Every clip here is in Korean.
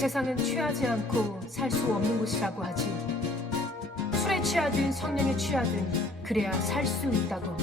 세상은 취하지 않고 살 수 없는 곳이라고 하지. 술에 취하든 성령에 취하든 그래야 살 수 있다고.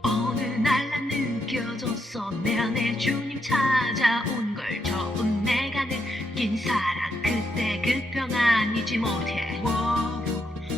어느 날 난 느껴졌어 내 안에 주님 찾아온 걸 처음 내가 느낀 사랑 그때 그 평안 잊지 못해 Whoa,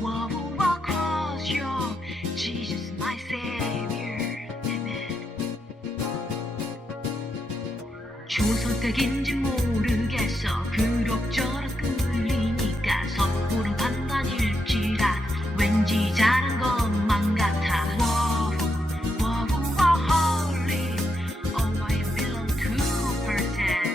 whoa, whoa, cross your Jesus my savior 좋은 선택인지 모르겠어. 그럭저럭 끌리니까 섣부로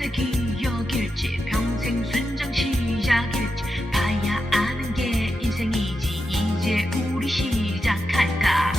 생 한때 기억일지 평생 순장 시작일지 봐야 아는 게 인생이지. 이제 우리 시작할까?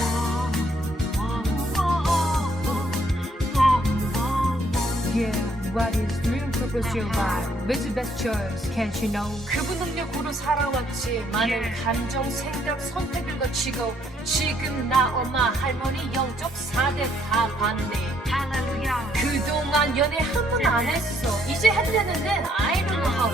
Yeah, what is life? What's the best choice? Can't you know? 그분 능력으로 살아왔지. 많은. 감정, 생각, 선택을 거치고 지금 나 엄마 할머니 영적 4대 다 봤네. 할렐루야 그동안 연애 한 번 안 했어. 이제 해도 되는데 I don't know how.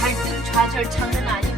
갈등 좌절 장난 아니야.